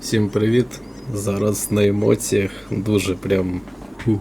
Всім привіт! Зараз на емоціях дуже прям фу,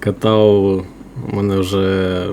катав. У мене вже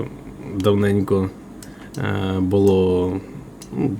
давненько е, було ну,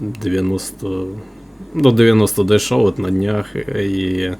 90 до 90 дійшов от на днях і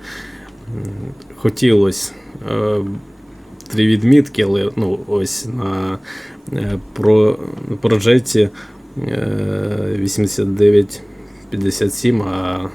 хотілося е, три відмітки, але ну, ось на е, про, проджеті е, 8957, а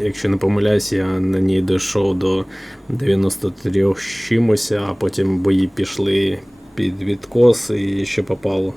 якщо не помиляюсь, я на ній дійшов до 93 з чимось, а потім бої пішли під відкос і ще попало.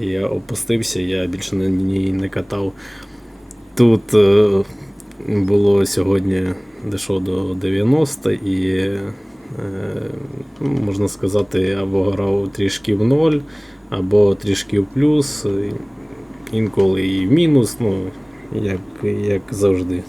І я опустився, я більше на ній не катав. Тут е, було сьогодні дійшло до 90 і е, ну, можна сказати, або грав трішки в ноль, або трішки в плюс, інколи і в мінус, ну, як, як завжди.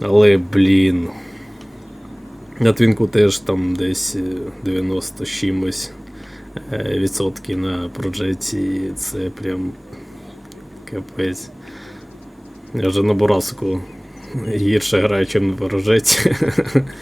Але, блін. На твінку теж там десь е, 90 з чимось е, відсотки на проджеті, це прям капець. Я вже на Бораску гірше граю, ніж на проджеті.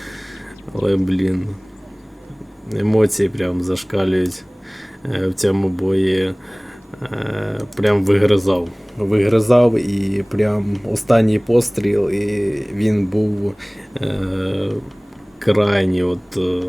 Але, блін. Емоції прям зашкалюють е, в цьому бої. Е, Прям вигризав. Вигризав і прям останній постріл, і він був е, крайній. От, е,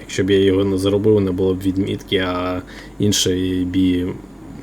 якщо б я його не зробив, не було б відмітки, а інший бій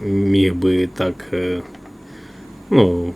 міг би так. Е, ну,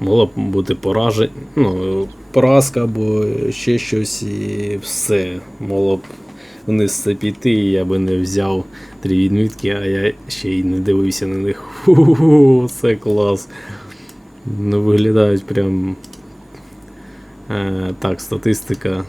могло б бути пораження, ну, поразка або ще щось, і все. Могло б вниз це піти, і я би не взяв три відмітки, а я ще й не дивився на них. Ху-ху, це клас. Ну, виглядають прям. Е, так, статистика.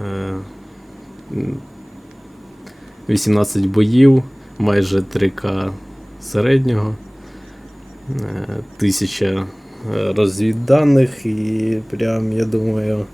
Е, 18 боїв, майже 3К середнього. Е, Тисяча е, розвідданих і прям, я думаю.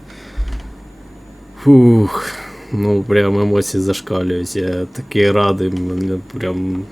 Фух. Ну, прям емоції зашкалюють. Я такий радий, мене прям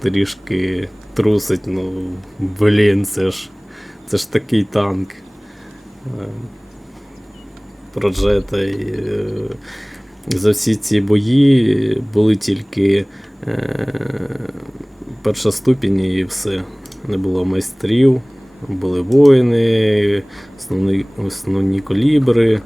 трішки трусить. Ну, блін, це ж. Це ж такий танк. Е, Проджета і е, за всі ці бої були тільки е, перша ступінь і все. Не було майстрів, були воїни, основні, основні колібри.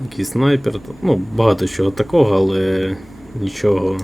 Е, якийсь снайпер, ну, багато чого такого, але нічого.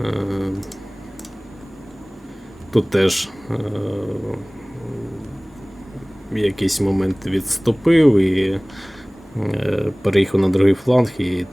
Е, тут теж е, в якийсь момент відступив і е, переїхав на другий фланг, і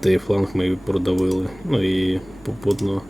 той фланг ми продавили. Ну і попутно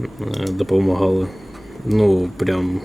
е, допомагали. Ну, прям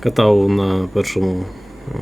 катав на першому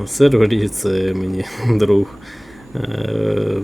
сервері, це мені друг. Е,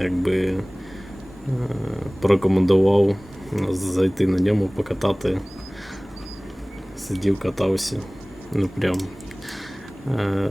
якби е, порекомендував зайти на ньому, покатати. Сидів, катався. Ну прям. Е,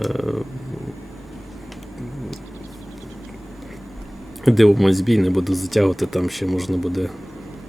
дивимось бій, не буду затягувати, там ще можна буде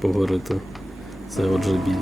поговорити. Це отже бій.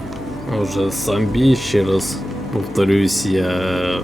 А вже сам бій, ще раз повторюсь, я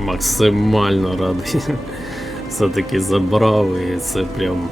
максимально радий. Все-таки забрав і це прям.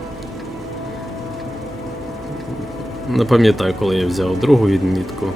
Не пам'ятаю, коли я взяв другу відмітку,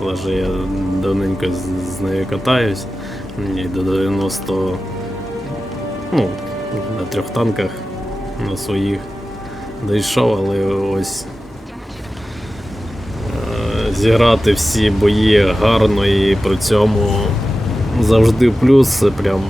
але ж я давненько з, нею катаюсь. І до 90. Ну, на трьох танках на своїх дійшов, але ось е, зіграти всі бої гарно і при цьому завжди плюс, це прям.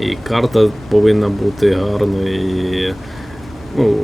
І карта повинна бути гарною, і ну,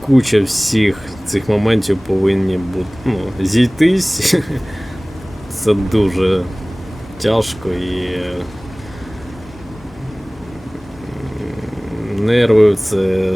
куча всіх цих моментів повинні бути ну, зійтись. Це дуже тяжко і нерви це.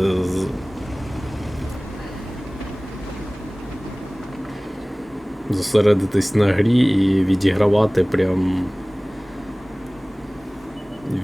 Зосередитись на грі і відігравати прям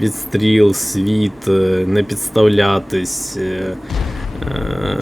відстріл, світ, е, не підставлятись, е, е,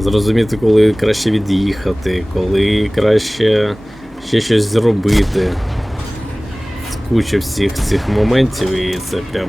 зрозуміти, коли краще від'їхати, коли краще ще щось зробити. куча всіх цих моментів і це прям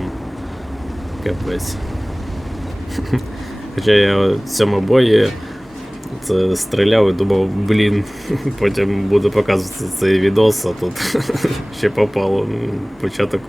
капець. Хоча я в цьому бої це стріляв і думав, блін, потім буду показувати цей відос, а тут ще попало ну, початок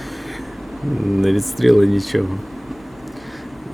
не відстріли нічого.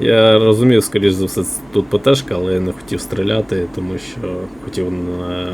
Я розумів, скоріш за все, тут ПТшка, але я не хотів стріляти, тому що хотів на,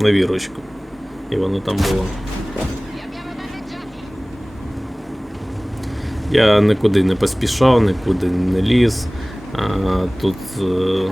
на вірочку. І воно там було. Я нікуди не поспішав, нікуди не ліз. А, тут е,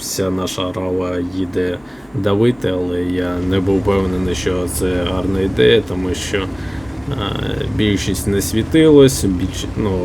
вся наша рава їде давити, але я не був впевнений, що це гарна ідея, тому що е, більшість не світилось, більш, ну,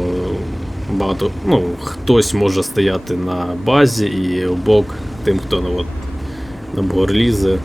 багато, ну, хтось може стояти на базі і в бок тим, хто ну, от, на бугор лізе,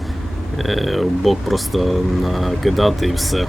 е, в бок просто накидати і все.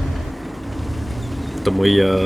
Тому я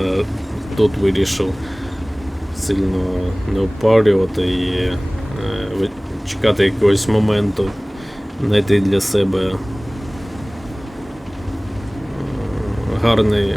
тут вирішив сильно не впарювати і е, чекати якогось моменту, знайти для себе е, гарний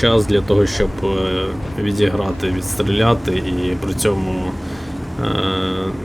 час для того, щоб е, відіграти, відстріляти і при цьому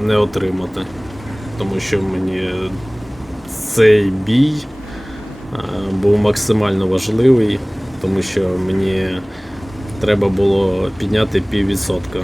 не отримати. Тому що мені цей бій був максимально важливий, тому що мені треба було підняти піввідсотка.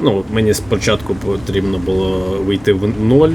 Ну, мені спочатку потрібно було вийти в ноль,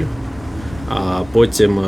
а потім е,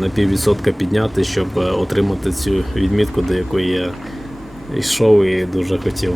на піввідсотка підняти, щоб е, отримати цю відмітку, до якої я йшов і дуже хотів.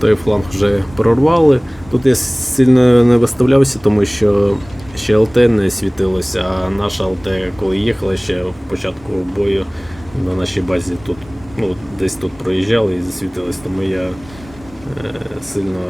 Той фланг вже прорвали. Тут я сильно не виставлявся, тому що ще ЛТ не світилося, а наша ЛТ, коли їхала ще в початку бою на нашій базі тут, ну, десь тут проїжджали і засвітилось, тому я е, сильно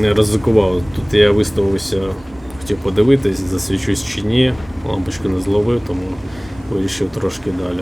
не ризикував. Тут я виставився, хотів подивитись, засвічусь чи ні, лампочку не зловив, тому вирішив трошки далі.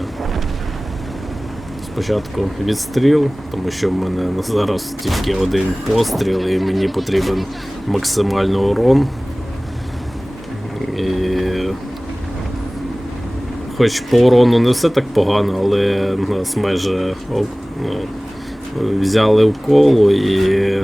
Спочатку відстріл, тому що в мене зараз тільки один постріл і мені потрібен максимальний урон. І... Хоч по урону не все так погано, але нас майже ну, взяли в коло і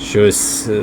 щось е,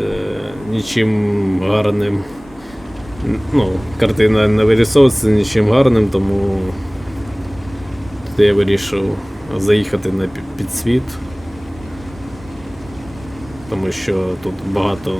нічим гарним. Ну, картина не вирісовується нічим гарним, тому Тут я вирішив заїхати на підсвіт, тому що тут багато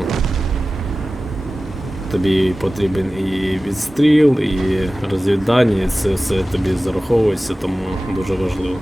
тобі потрібен і відстріл, і розвідання, і це все тобі зараховується, тому дуже важливо.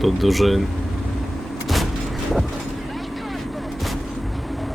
Тут дуже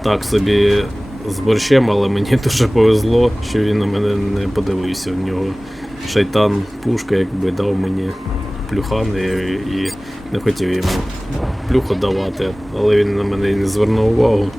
так собі з борщем, але мені дуже повезло, що він на мене не подивився. У нього шайтан пушка якби дав мені плюхан і, і не хотів йому плюху давати, але він на мене і не звернув увагу.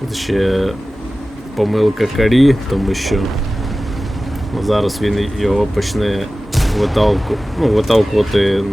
Тут ще помилка карі, тому що ну, зараз він його почне виталку, ну, виталкувати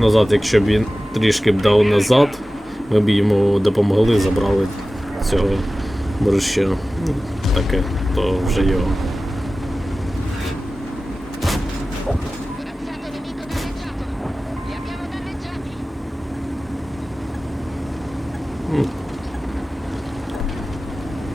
назад, якщо б він трішки б дав назад, ми б йому допомогли, забрали цього борща. Ну, таке, то вже його.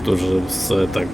Дуже все так.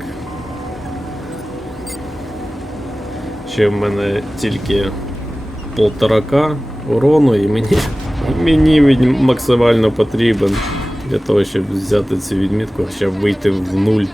Ще в мене тільки полторака урону і мені, мені він максимально потрібен для того, щоб взяти цю відмітку, хоча б вийти в нуль.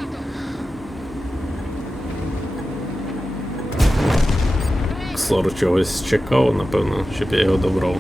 Ксор чогось чекав, напевно, щоб я його добрав.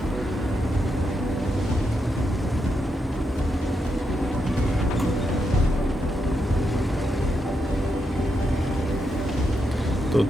Тут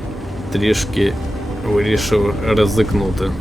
трішки вирішив ризикнути.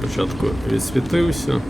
Спочатку відсвітився,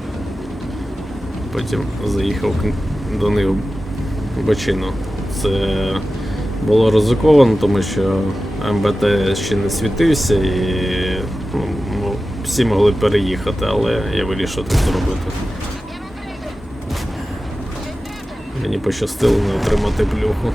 потім заїхав до них в бочину. Це було ризиковано, тому що МБТ ще не світився і ну, ну, всі могли переїхати, але я вирішив так зробити. Мені пощастило не отримати плюху.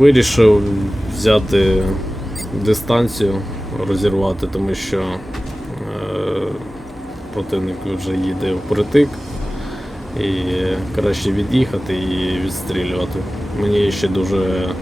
Вирішив взяти дистанцію, розірвати, тому що е, противник вже їде впритик. І краще від'їхати і відстрілювати. Мені ще дуже е,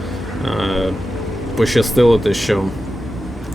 пощастило те, що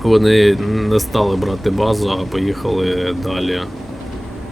вони не стали брати базу, а поїхали далі.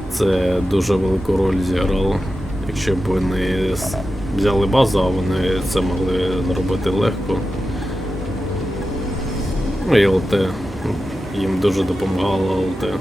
Це дуже велику роль зіграло. Якщо б вони взяли базу, а вони це могли зробити легко. Ну і ЛТ. Їм дуже допомагала ЛТ.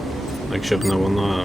Якщо б не вона.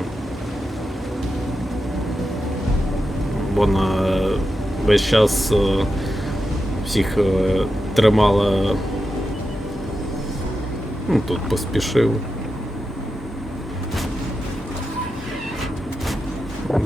Вона весь час е, всіх е, тримала. Ну, тут поспішив.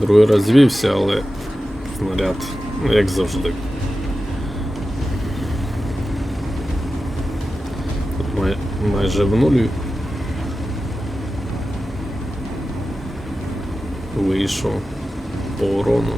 Другий раз звівся, але снаряд, ну як завжди. Тут май, майже в нулі. Вийшов по урону.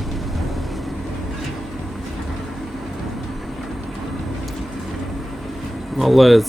Але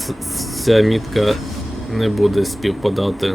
ця мітка не буде співпадати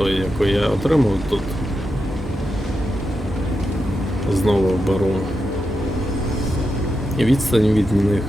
тої, яку я отримав тут. Знову беру і відстань від них.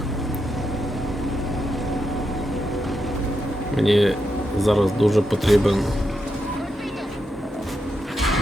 Мені зараз дуже потрібен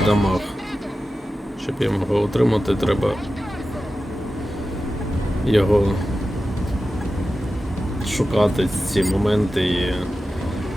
дамаг. Щоб я мог отримати, треба його шукати ці моменти і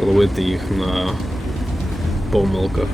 ловити їх на помилках.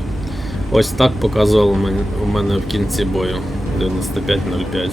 Ось так показувало у мене в кінці бою 95.05.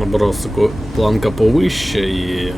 Набрав планка повище і е,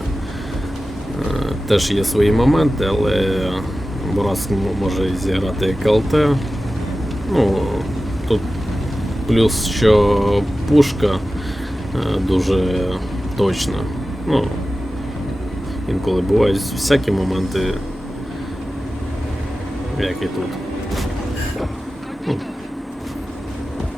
теж є свої моменти, але Бурас м- може зіграти як ЛТ. Ну, тут плюс, що пушка е, дуже точна. Ну, інколи бувають всякі моменти, як і тут.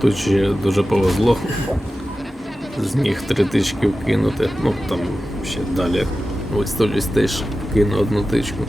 Тут дуже повезло. Зміг три тички вкинути. Ну там ще далі Ось то теж кину одну тичку.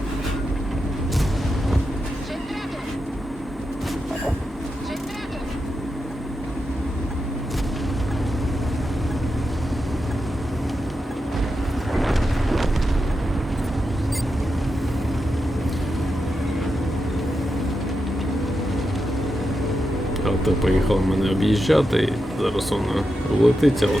Авто поїхало мене об'їжджати зараз вона влетить, але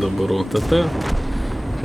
доберу ТТ.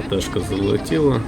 ТТшка залетіла.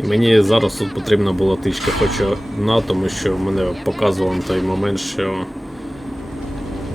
І мені зараз тут потрібна була тичка, хоча на тому, що мене показувало на той момент, що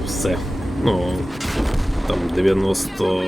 все. Ну, там 90.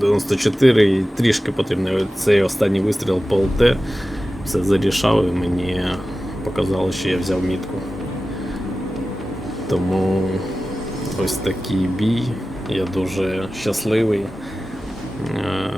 94 і трішки потрібно. Цей останній вистріл по ЛТ все зарішав і мені показало, що я взяв мітку. Тому ось такий бій. Я дуже щасливий. Е,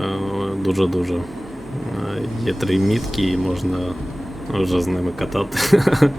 Дуже-дуже. Е, Є три мітки і можна вже з ними катати.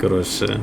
Коротше,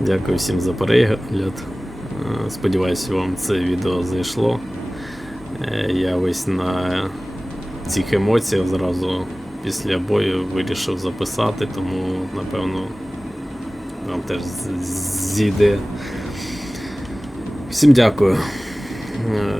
дякую всім за перегляд. Е, Сподіваюся, вам це відео зайшло. Я весь на цих емоціях зразу після бою вирішив записати, тому напевно вам теж зійде. Всім дякую. Е,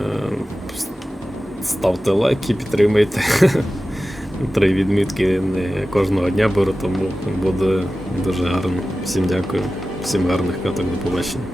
Ставте лайки, підтримайте. Три відмітки не кожного дня беру, тому буде дуже гарно. Всім дякую, всім гарних каток, до побачення.